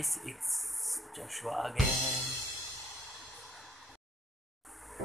guys, it's Joshua again.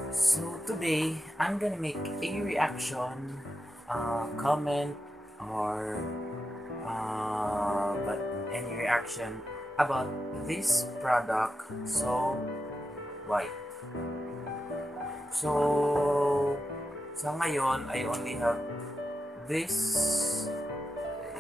So today, I'm gonna make a reaction, uh, comment, or uh, but any reaction about this product, so white. So, sa ngayon, I only have this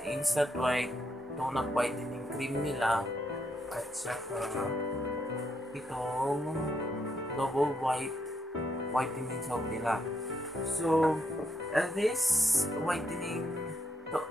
instant white tone up whitening cream nila at saka itong double white whitening soap nila. So, uh, this whitening to,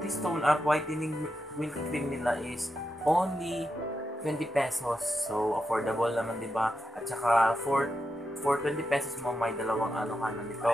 this tone up whitening milk cream nila is only 20 pesos. So, affordable naman, di ba? At saka, for, for 20 pesos mo, may dalawang ano ka na nito.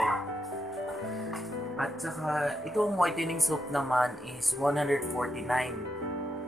At saka, itong whitening soap naman is 149.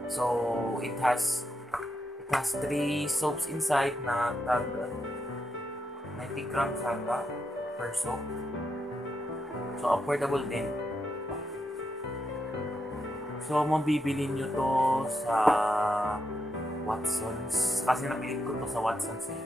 So, it has has three soaps inside na tag 90 grams hanga per soap. So, affordable din. So, mabibili nyo to sa Watsons. Kasi nabili ko to sa Watsons eh.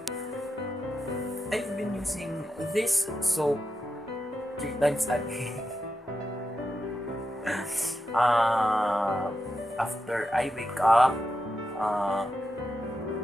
I've been using this soap three times a day. uh, after I wake up, uh,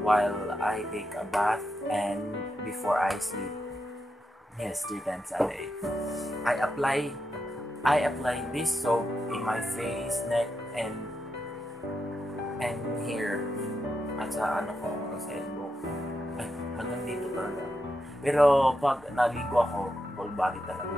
while I take a bath, and before I sleep. Yes, three times a day. I apply, I apply this soap in my face, neck, and and here at sa ano ko sa elbow. Ay, hanggang dito talaga. Pero pag naligo ako, whole body talaga.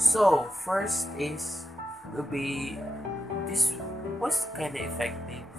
So, first is to be this was kind of effective.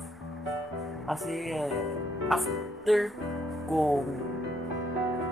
Kasi after kong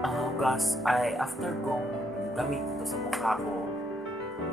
uh, gas ay after kong gamit ito sa mukha ko,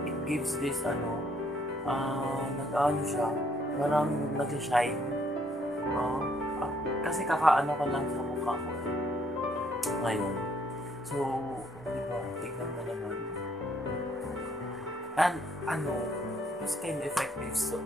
it gives this ano, uh, nag-ano siya, parang nag-shine. Uh, kasi kakaano ka lang sa mukha ko. Ngayon. So, di ba, tignan mo naman. And, ano, it was kind of effective. So,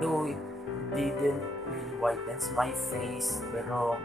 though it didn't really whitens my face, pero,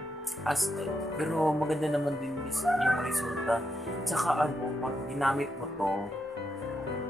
as, pero maganda naman din yung resulta. Tsaka ano, pag ginamit mo to,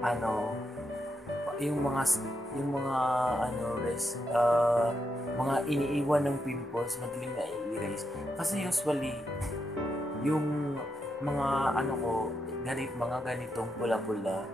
ano, yung mga yung mga ano res uh, mga iniiwan ng pimples madaling na i-erase kasi usually yung mga ano ko ganit mga ganitong pula-pula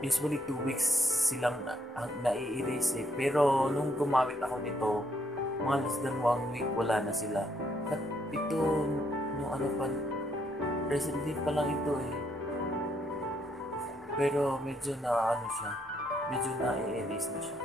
usually 2 weeks silang na, na-erase eh. pero nung gumamit ako nito mga less than 1 week wala na sila at ito yung ano pa recently pa lang ito eh pero medyo na ano siya medyo na-erase na siya.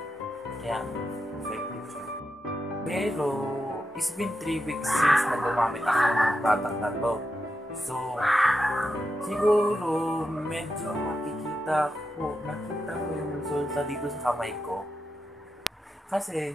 Kaya, effective siya. Pero, it's been 3 weeks since na gumamit ako ng product na to. So, siguro, medyo makikita ko, nakita ko yung resulta dito sa kamay ko. Kasi,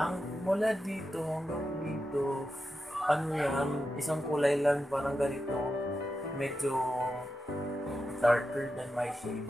ang mula dito hanggang dito, ano yan, isang kulay lang, parang ganito, medyo darker than my shade.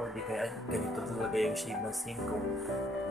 Or di kaya ganito talaga yung shade ng skin ko.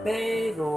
Pero,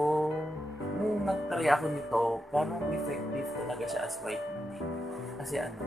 nung nag-try ako nito, parang effective talaga siya as whitening. Kasi ano,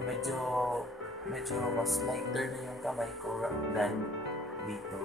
medyo medyo mas lighter na yung kamay ko than dito.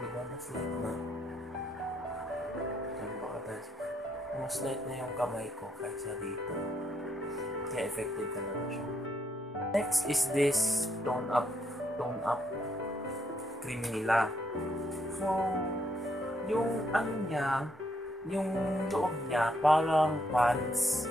Diba mas light na? Tapos, mas light na yung kamay ko kaysa dito. Kaya effective talaga siya. Next is this tone up, tone up cream nila. So, yung ano niya, yung loob niya, parang pants.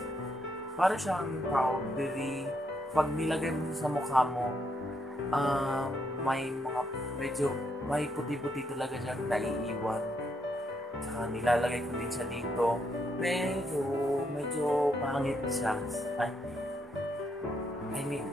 Parang siyang powdery. Pag nilagay mo sa mukha mo, uh, may mga medyo may puti-puti talaga siyang naiiwan. Tsaka nilalagay ko din siya dito. Pero medyo pangit siya. Ay, I mean,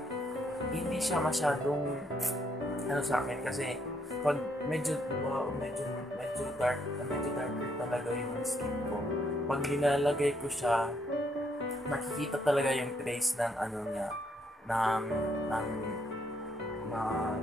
hindi siya masyadong ano sa akin kasi pag medyo uh, medyo medyo dark medyo darker talaga yung skin ko pag nilalagay ko siya nakikita talaga yung trace ng ano niya, ng, ng, ng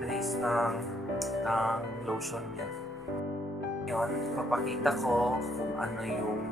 trace ng, ng lotion niya. Yun, papakita ko kung ano yung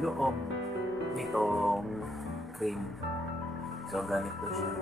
loob nitong cream. So, ganito siya.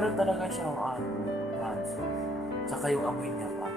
Meron talaga siyang ano, France. Tsaka yung amoy niya pa.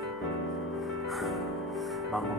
Bango.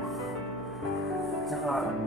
Tsaka ano,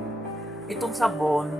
itong sabon,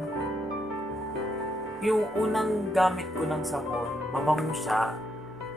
yung unang gamit ko ng sabon, mabango siya.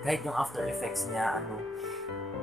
Kahit yung after effects niya, ano,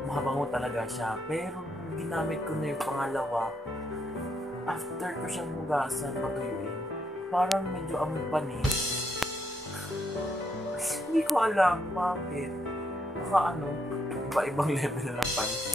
mabango talaga siya. Pero ginamit ko na yung pangalawa, after ko siyang hugasan, patuyuin, parang medyo amoy panis. Hindi ko alam bakit. Baka ano, iba-ibang level ng panis.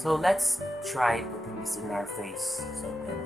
So let's try putting this in our face. So then,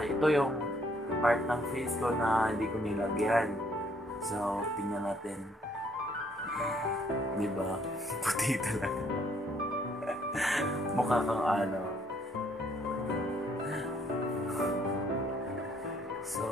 resulta. Ito yung part ng face ko na hindi ko nilagyan. So, tingnan natin. Di ba? Puti talaga. Mukha kang ano. So,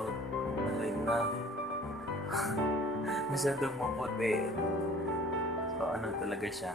nalay na. Masyadong maputi. So, ano talaga siya?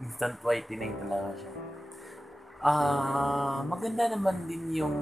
Instant whitening talaga siya. Ah, maganda naman din yung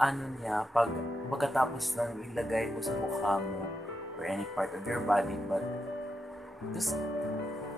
ano niya pag pagkatapos ng ilagay mo sa mukha mo or any part of your body but just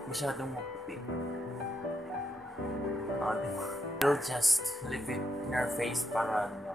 masyadong maputi. Ah, di ba? We'll just leave it in our face para ano.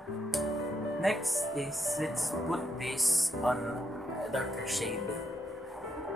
Next is let's put this on a darker shade.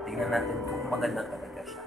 Tingnan natin kung maganda talaga siya.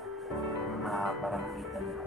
Na parang kita nila.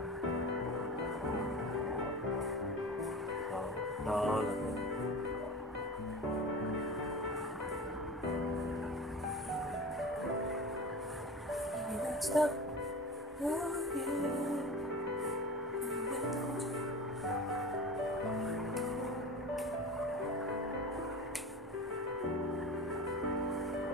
Stop.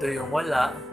Ito yung wala. Kahit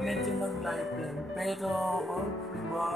medyo nag-light lang. Pero, oh, diba?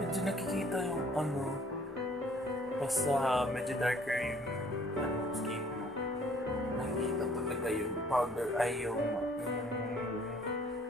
Medyo nakikita yung ano, basta medyo darker yung ano, skin mo. Nakikita talaga yung powder, ay yung,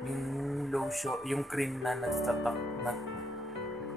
yung, lotion, yung cream na nagtatak, nag,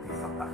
nagtatak,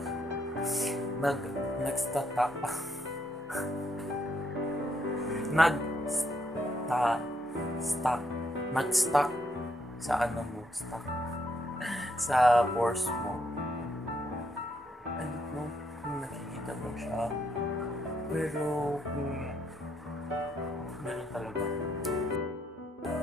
nag, nagstatak, nag, sta, stuck, nag-stuck sa ano mo, stuck sa pores mo. Ano mo, kung nakikita mo siya. Pero kung ganun talaga.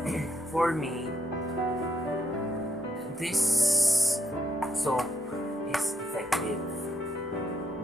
For me, this soap is effective.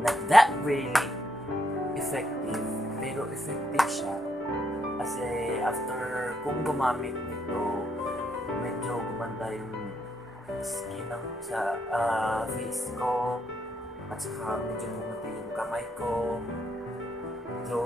Not that really effective, pero effective siya. Kasi after kung gumamit nito, medyo gumanda yung skin ng sa ah, face ko at saka medyo bumuti yung kamay ko. So,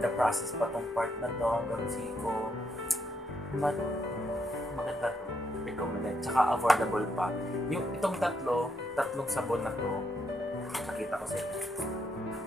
the process pa tong part na to hanggang siko. Mat maganda to. Recommended. Tsaka affordable pa. Yung itong tatlo, tatlong sabon na to, nakita ko sa inyo.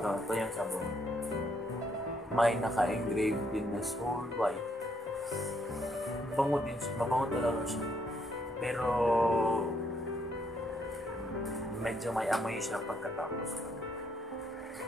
Ito, ito yung sabon may naka-engrave din na soul white. Bango din siya. Mabango talaga siya. Pero medyo may amoy siya pagkatapos.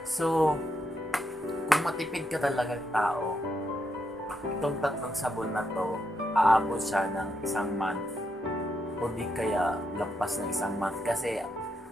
So, kung matipid ka talagang tao, itong tatlong sabon na to, aabot siya ng isang month o di kaya lampas ng isang month kasi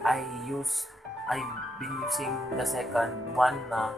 I use I've been using the second one na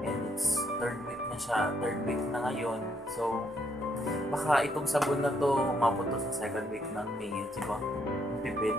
and it's third week na siya, third week na ngayon. So, baka itong sabon na to umabot to sa second week ng May, di ba? Pipid.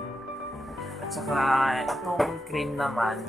At saka, itong cream naman,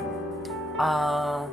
ah,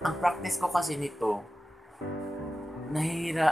ang practice ko kasi nito, nahihira,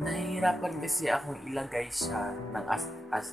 nahihirapan kasi akong ilagay siya ng as, as,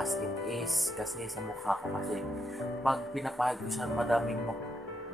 as it is. Kasi sa mukha ko kasi pag pinapahid ko siya madaming ma-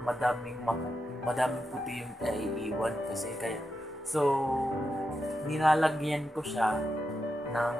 madaming ma- madaming puti yung naiiwan kasi kaya. So nilalagyan ko siya ng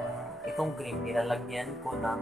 itong cream nilalagyan ko ng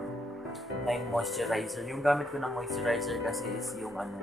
ng moisturizer. Yung gamit ko ng moisturizer kasi is yung ano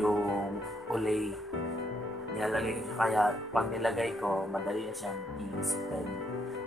yung Olay nilalagay ko kaya pag nilagay ko madali na siyang i-spend.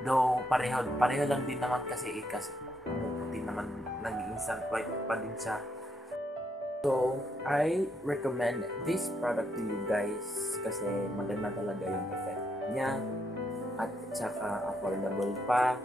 Though pareho pareho lang din naman kasi eh, kasi nag-instant white pa din siya. So, I recommend this product to you guys kasi maganda talaga yung effect niya. At saka affordable pa.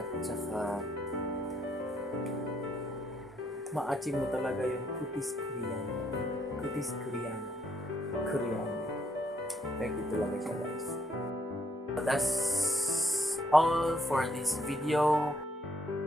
At saka ma-achieve mo talaga yung kutis Korean. Kutis Korean. Korean. Thank you talaga siya guys. So that's all for this video.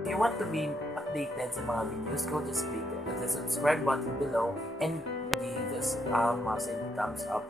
If you want to be updated sa mga videos ko just click the subscribe button below and give us a massive thumbs up